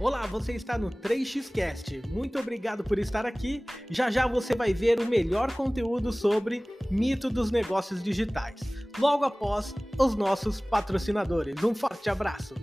Olá, você está no 3xcast. Muito obrigado por estar aqui. Já já você vai ver o melhor conteúdo sobre mito dos negócios digitais. Logo após os nossos patrocinadores. Um forte abraço.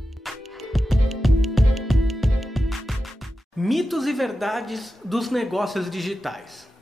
Mitos e verdades dos negócios digitais.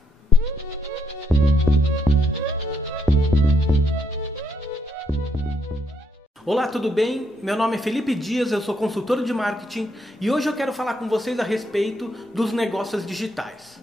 Olá, tudo bem? Meu nome é Felipe Dias, eu sou consultor de marketing e hoje eu quero falar com vocês a respeito dos negócios digitais.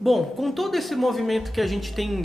Bom, com todo esse movimento que a gente tem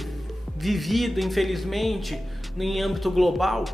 vivido, infelizmente, em âmbito global,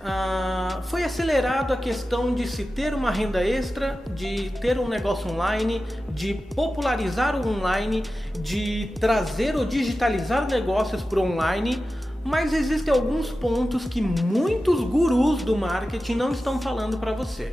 ah, foi acelerado a questão de se ter uma renda extra, de ter um negócio online, de popularizar o online, de trazer ou digitalizar negócios para o online mas existem alguns pontos que muitos gurus do marketing não estão falando para você.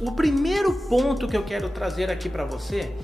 O primeiro ponto que eu quero trazer aqui para você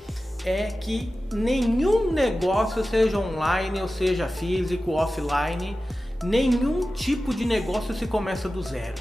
é que nenhum negócio, seja online ou seja físico, offline, nenhum tipo de negócio se começa do zero.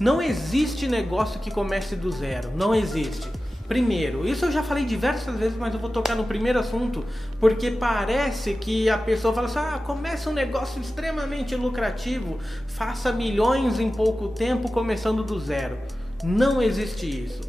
Não existe negócio que comece do zero, não existe. Primeiro, isso eu já falei diversas vezes, mas eu vou tocar no primeiro assunto, porque parece que a pessoa fala assim: ah, começa um negócio extremamente lucrativo, faça milhões em pouco tempo começando do zero. Não existe isso.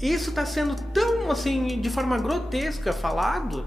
Isso está sendo tão assim, de forma grotesca falado,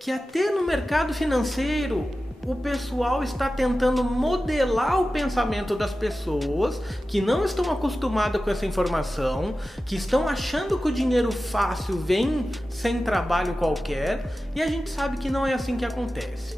que até no mercado financeiro o pessoal está tentando modelar o pensamento das pessoas que não estão acostumadas com essa informação, que estão achando que o dinheiro fácil vem sem trabalho qualquer, e a gente sabe que não é assim que acontece.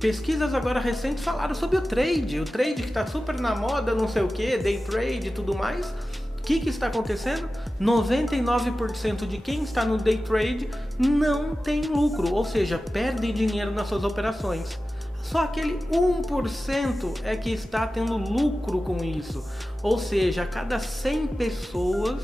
Pesquisas agora recentes falaram sobre o trade, o trade que está super na moda, não sei o que, day trade e tudo mais. O que, que está acontecendo? 99% de quem está no day trade não tem lucro, ou seja, perde dinheiro nas suas operações. Só aquele 1% é que está tendo lucro com isso. Ou seja, a cada 100 pessoas,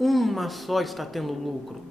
uma só está tendo lucro.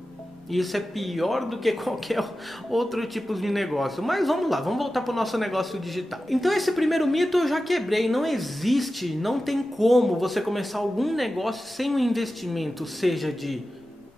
Isso é pior do que qualquer outro tipo de negócio. Mas vamos lá, vamos voltar para o nosso negócio digital. Então, esse primeiro mito eu já quebrei. Não existe, não tem como você começar algum negócio sem um investimento, seja de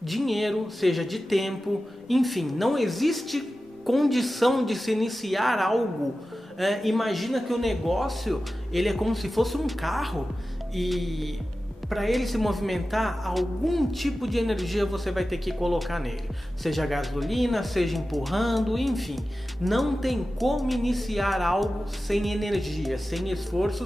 dinheiro, seja de tempo, enfim, não existe condição de se iniciar algo. É, imagina que o negócio ele é como se fosse um carro e para ele se movimentar, algum tipo de energia você vai ter que colocar nele, seja gasolina, seja empurrando, enfim. Não tem como iniciar algo sem energia, sem esforço,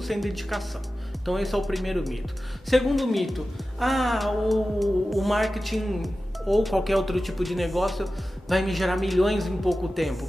sem dedicação. Então esse é o primeiro mito. Segundo mito, ah, o, o marketing ou qualquer outro tipo de negócio vai me gerar milhões em pouco tempo.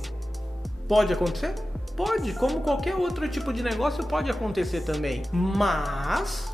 Pode acontecer? Pode, como qualquer outro tipo de negócio pode acontecer também. Mas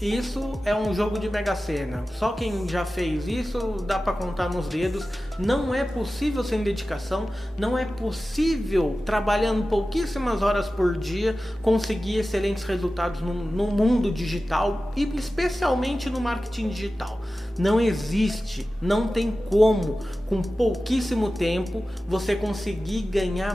isso é um jogo de mega sena. Só quem já fez isso dá para contar nos dedos. Não é possível sem dedicação, não é possível trabalhando pouquíssimas horas por dia conseguir excelentes resultados no, no mundo digital e especialmente no marketing digital. Não existe, não tem como com pouquíssimo tempo você conseguir ganhar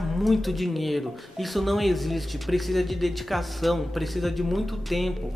muito dinheiro. Isso não existe, precisa de dedicação, precisa de muito tempo.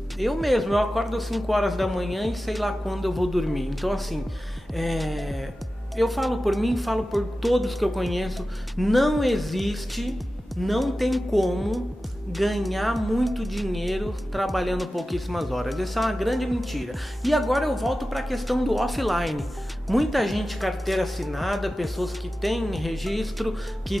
Eu mesmo, eu acordo às 5 horas da manhã e sei lá quando eu vou dormir. Então, assim, é... eu falo por mim, falo por todos que eu conheço. Não existe, não tem como ganhar muito dinheiro trabalhando pouquíssimas horas. Essa é uma grande mentira. E agora eu volto para a questão do offline. Muita gente carteira assinada, pessoas que têm registro, que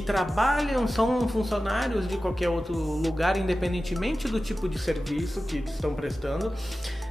trabalham, são funcionários de qualquer outro lugar, independentemente do tipo de serviço que estão prestando,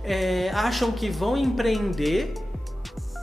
é, acham que vão empreender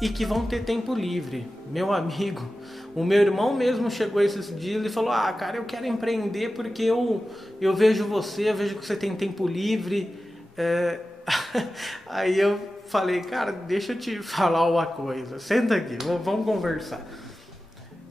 e que vão ter tempo livre. Meu amigo, o meu irmão mesmo chegou esses dias e falou: Ah, cara, eu quero empreender porque eu, eu vejo você, eu vejo que você tem tempo livre. É... Aí eu falei: Cara, deixa eu te falar uma coisa. Senta aqui, vamos conversar.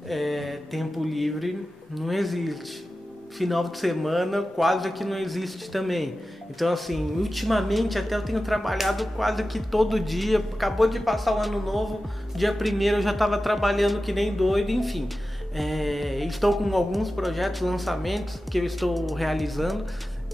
É, tempo livre não existe final de semana quase que não existe também. Então, assim, ultimamente até eu tenho trabalhado quase que todo dia. Acabou de passar o ano novo, dia primeiro eu já estava trabalhando que nem doido, enfim. É, estou com alguns projetos, lançamentos que eu estou realizando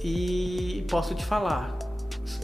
e posso te falar,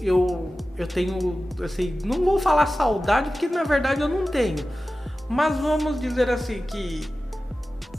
eu, eu tenho, assim, não vou falar saudade, porque na verdade eu não tenho. Mas vamos dizer assim que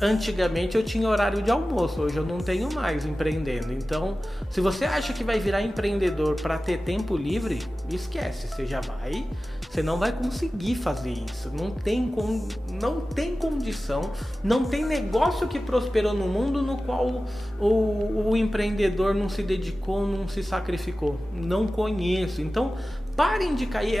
antigamente eu tinha horário de almoço, hoje eu não tenho mais empreendendo. Então, se você acha que vai virar empreendedor para ter tempo livre, esquece, você já vai, você não vai conseguir fazer isso. Não tem com, não tem condição, não tem negócio que prosperou no mundo no qual o, o empreendedor não se dedicou, não se sacrificou. Não conheço. Então, parem de cair.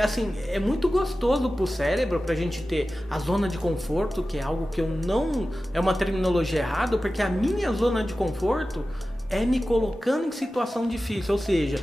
Assim, é muito gostoso pro cérebro pra gente ter a zona de conforto, que é algo que eu não. É uma terminologia errada, porque a minha zona de conforto é me colocando em situação difícil, ou seja,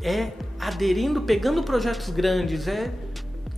é aderindo, pegando projetos grandes, é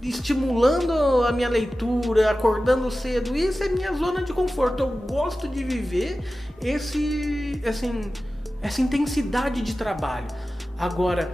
estimulando a minha leitura, acordando cedo. Isso é minha zona de conforto. Eu gosto de viver esse, assim, essa intensidade de trabalho. Agora,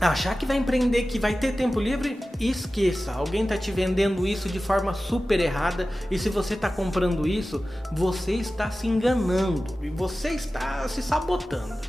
achar que vai empreender, que vai ter tempo livre, esqueça. Alguém está te vendendo isso de forma super errada e se você está comprando isso, você está se enganando e você está se sabotando.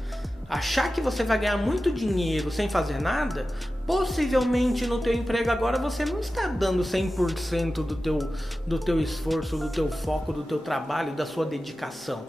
Achar que você vai ganhar muito dinheiro sem fazer nada, possivelmente no teu emprego agora você não está dando 100% do teu, do teu esforço, do teu foco, do teu trabalho, da sua dedicação.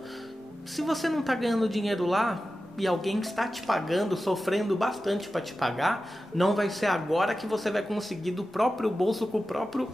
Se você não está ganhando dinheiro lá, e alguém está te pagando, sofrendo bastante para te pagar, não vai ser agora que você vai conseguir do próprio bolso com o próprio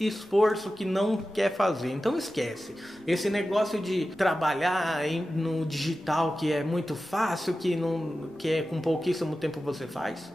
esforço que não quer fazer. Então esquece. Esse negócio de trabalhar em, no digital que é muito fácil, que não que é com pouquíssimo tempo você faz,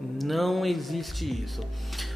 não existe isso.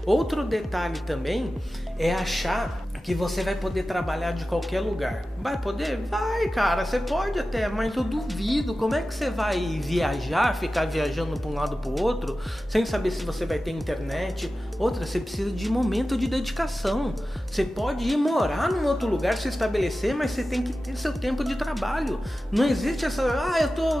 Outro detalhe também é achar que você vai poder trabalhar de qualquer lugar. Vai poder? Vai, cara, você pode até, mas eu duvido. Como é que você vai viajar, ficar viajando para um lado para o outro, sem saber se você vai ter internet? Outra, você precisa de momento de dedicação. Você pode ir morar num outro lugar, se estabelecer, mas você tem que ter seu tempo de trabalho. Não existe essa, ah, eu tô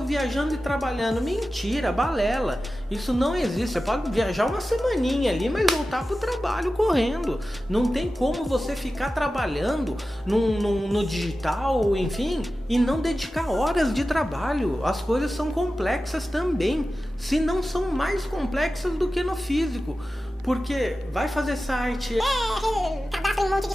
viajando e trabalhando. Mentira, balela. Isso não existe. Você pode viajar uma semaninha ali, mas voltar pro trabalho correndo. Não tem como você ficar trabalhando no, no, no digital, enfim, e não dedicar horas de trabalho. As coisas são complexas também, se não são mais complexas do que no físico. Porque vai fazer site. É, cadastra um monte de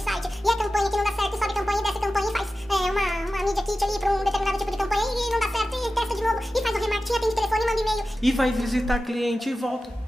site. E a campanha que não dá certo, sobe campanha, desce a campanha e faz é, uma, uma media kit ali para um determinado tipo de campanha e não dá certo, e testa de novo, e faz o remarketing, atende telefone, manda e-mail. E vai visitar cliente e volta.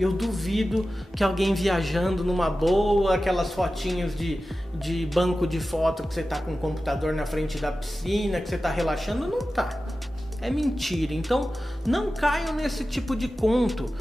Eu duvido que alguém viajando numa boa, aquelas fotinhas de, de banco de foto que você tá com o computador na frente da piscina, que você tá relaxando, não tá. É mentira. Então, não caiam nesse tipo de conto.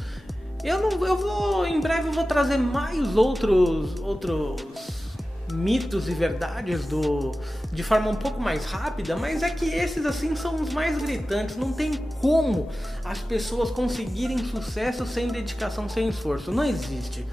Eu não eu vou em breve eu vou trazer mais outros outros mitos e verdades do de forma um pouco mais rápida, mas é que esses assim são os mais gritantes. Não tem como as pessoas conseguirem sucesso sem dedicação, sem esforço. Não existe.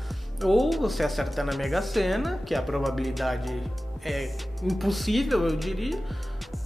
Ou você acerta na Mega Sena, que a probabilidade é impossível, eu diria,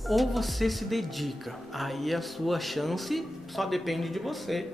ou você se dedica. Aí a sua chance só depende de você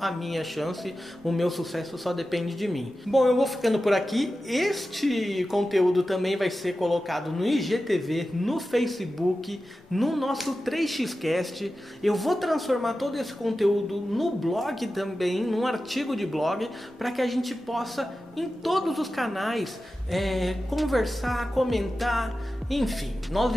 a minha chance, o meu sucesso só depende de mim. Bom, eu vou ficando por aqui. Este conteúdo também vai ser colocado no IGTV, no Facebook, no nosso 3xcast. Eu vou transformar todo esse conteúdo no blog também, num artigo de blog, para que a gente possa em todos os canais é, conversar, comentar, enfim, nós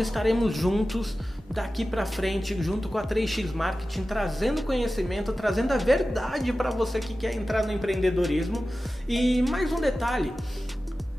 estaremos juntos daqui para frente, junto com a 3x Marketing, trazendo conhecimento, trazendo a verdade para você que quer entrar no empreendedorismo. E mais um detalhe,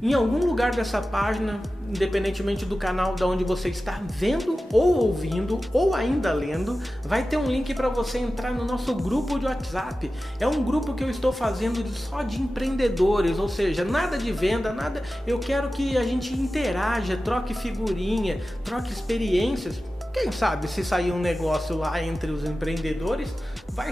em algum lugar dessa página, independentemente do canal da onde você está vendo ou ouvindo ou ainda lendo, vai ter um link para você entrar no nosso grupo de WhatsApp. É um grupo que eu estou fazendo só de empreendedores, ou seja, nada de venda, nada. Eu quero que a gente interaja, troque figurinha, troque experiências quem sabe se sair um negócio lá entre os empreendedores, vai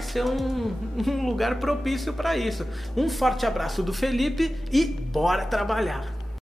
ser um, um lugar propício para isso. Um forte abraço do Felipe e bora trabalhar!